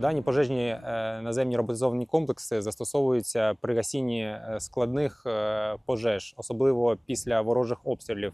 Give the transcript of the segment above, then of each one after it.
Дані пожежні е, наземні роботизовані комплекси застосовуються при гасінні е, складних е, пожеж, особливо після ворожих обстрілів,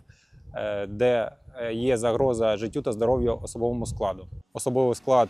де є загроза життю та здоров'ю особовому складу. Особовий склад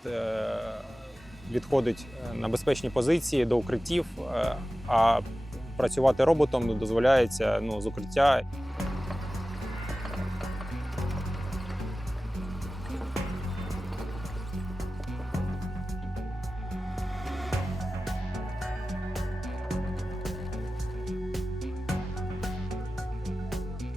відходить на безпечні позиції до укриттів, а працювати роботом дозволяється ну, з укриття.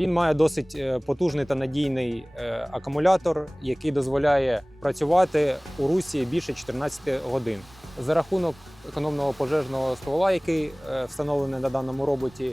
Він має досить е, потужний та надійний е, акумулятор, який дозволяє працювати у русі більше 14 годин. За рахунок економного пожежного ствола, який е, встановлений на даному роботі,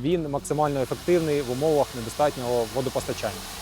він максимально ефективний в умовах недостатнього водопостачання.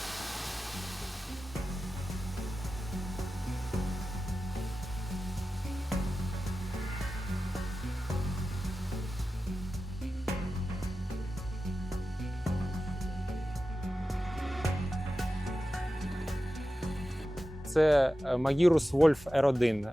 Це Magirus Wolf R1, е,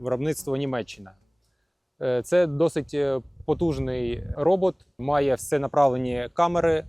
виробництво Німеччина. Е, Це досить е, потужний робот, має все направлені камери. е,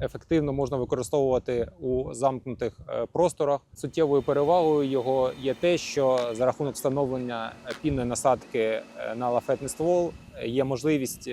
Ефективно можна використовувати у замкнутих просторах. Суттєвою перевагою його є те, що за рахунок встановлення пінної насадки на лафетний ствол є можливість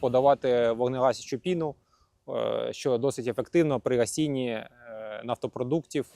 подавати вогнегасячу піну, що досить ефективно при гасінні нафтопродуктів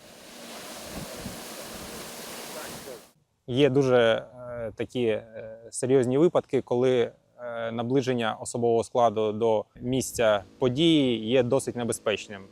Є дуже е, такі е, серйозні випадки, коли е, наближення особового складу до місця події є досить небезпечним,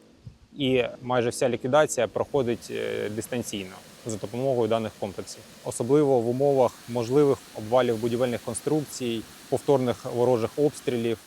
і майже вся ліквідація проходить дистанційно за допомогою даних комплексів, особливо в умовах можливих обвалів будівельних конструкцій, повторних ворожих обстрілів.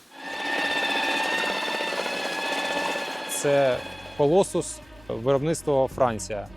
Це колосус виробництво Франція.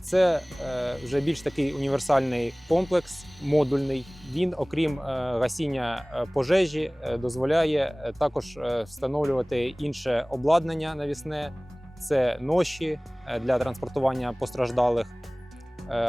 Це е, вже більш такий універсальний комплекс, модульний. Він, окрім е, гасіння е, пожежі, дозволяє також встановлювати інше обладнання навісне. Це ноші для транспортування постраждалих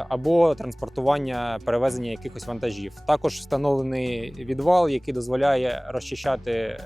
або транспортування перевезення якихось вантажів. Також встановлений відвал, який дозволяє розчищати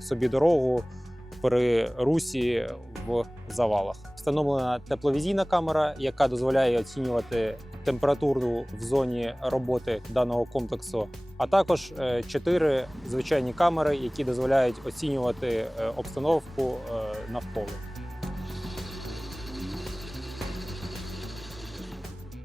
собі дорогу при русі в завалах. Встановлена тепловізійна камера, яка дозволяє оцінювати температуру в зоні роботи даного комплексу, а також е, чотири звичайні камери, які дозволяють оцінювати е, обстановку е, навколо.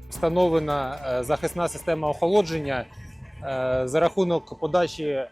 Встановлена захисна система охолодження за рахунок подачі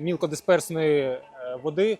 мілкодисперсної води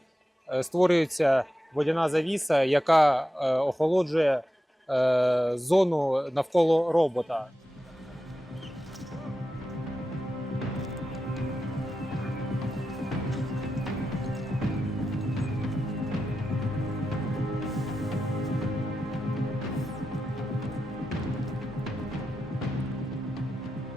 створюється водяна завіса, яка е, охолоджує е, зону навколо робота.